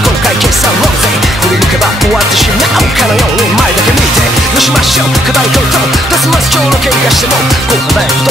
な今回決算ローゼ振り向けば終わってしまうかのように前だけ見てどうしましょう語ることます。今日の喧嘩しても後半だよ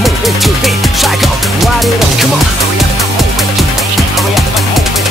move it ride it on, come on. Hurry up and move it Hurry up and move it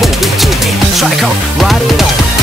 move it ride it on.